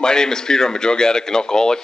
My name is Peter. I'm a drug addict and alcoholic.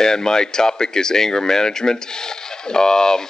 And my topic is anger management. Um,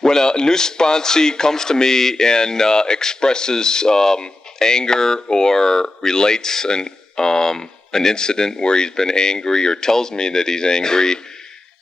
when a new sponsee comes to me and uh, expresses um, anger or relates an, um, an incident where he's been angry or tells me that he's angry,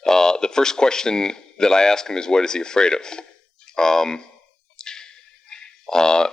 uh, the first question that I ask him is, What is he afraid of? Um, uh,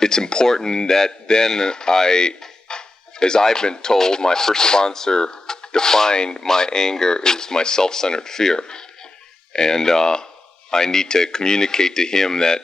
it's important that then I, as I've been told, my first sponsor defined my anger is my self centered fear. And uh, I need to communicate to him that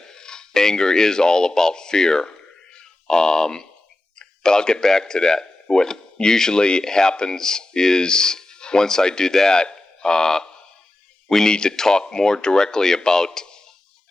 anger is all about fear. Um, but I'll get back to that. What usually happens is once I do that, uh, we need to talk more directly about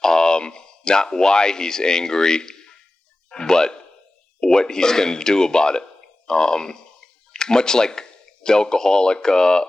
um, not why he's angry, but what he's going to do about it. Um, much like the alcoholic uh,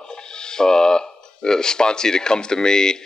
uh, sponsee that comes to me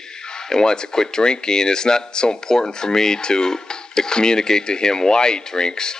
and wants to quit drinking, it's not so important for me to, to communicate to him why he drinks.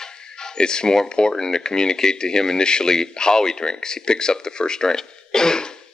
It's more important to communicate to him initially how he drinks. He picks up the first drink.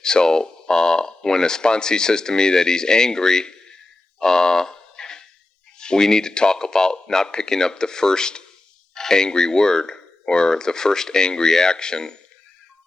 So uh, when a sponsee says to me that he's angry, uh, we need to talk about not picking up the first angry word or the first angry action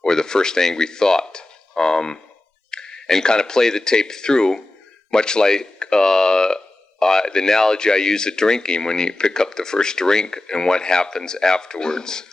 or the first angry thought um, and kind of play the tape through, much like uh, uh, the analogy I use of drinking when you pick up the first drink and what happens afterwards.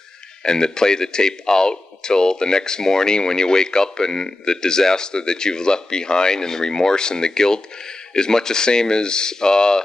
And to play the tape out until the next morning when you wake up and the disaster that you've left behind and the remorse and the guilt is much the same as uh,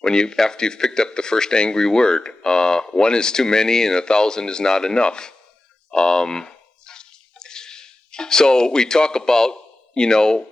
when you after you've picked up the first angry word. Uh, one is too many, and a thousand is not enough. Um, so we talk about you know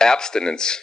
abstinence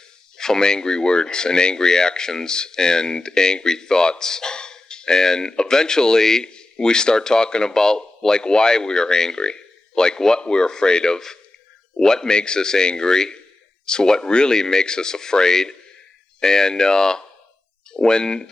from angry words and angry actions and angry thoughts, and eventually we start talking about like why we are angry, like what we're afraid of, what makes us angry, so what really makes us afraid and uh, when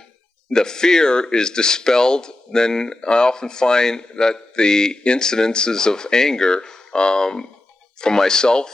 the fear is dispelled, then I often find that the incidences of anger um, for myself,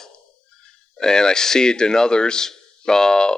and I see it in others, uh,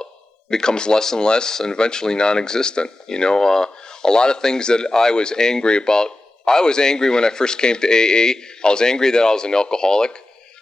becomes less and less, and eventually non-existent. You know, uh, a lot of things that I was angry about. I was angry when I first came to AA. I was angry that I was an alcoholic.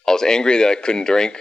I was angry that I couldn't drink.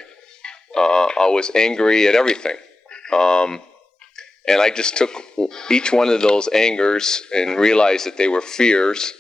Uh, I was angry at everything. Um, and I just took each one of those angers and realized that they were fears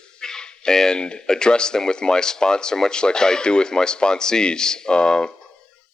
and addressed them with my sponsor, much like I do with my sponsees. Uh,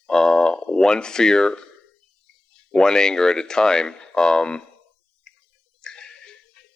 uh, one fear, one anger at a time. Um,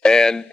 and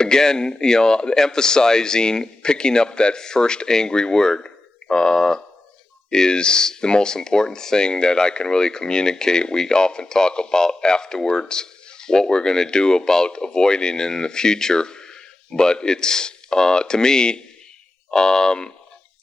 again, you know, emphasizing picking up that first angry word. Uh, is the most important thing that I can really communicate. We often talk about afterwards what we're going to do about avoiding in the future, but it's uh, to me, um,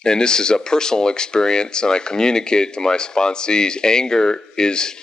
and this is a personal experience, and I communicate it to my sponsees. Anger is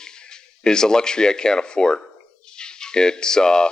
is a luxury I can't afford. It's uh,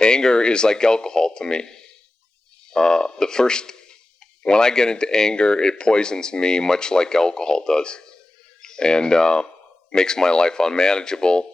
anger is like alcohol to me. Uh, the first when I get into anger, it poisons me much like alcohol does, and uh, makes my life unmanageable,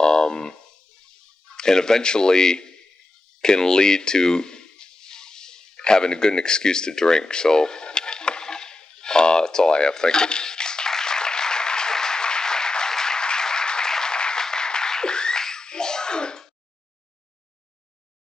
um, and eventually can lead to having a good excuse to drink. So uh, that's all I have. Thank you.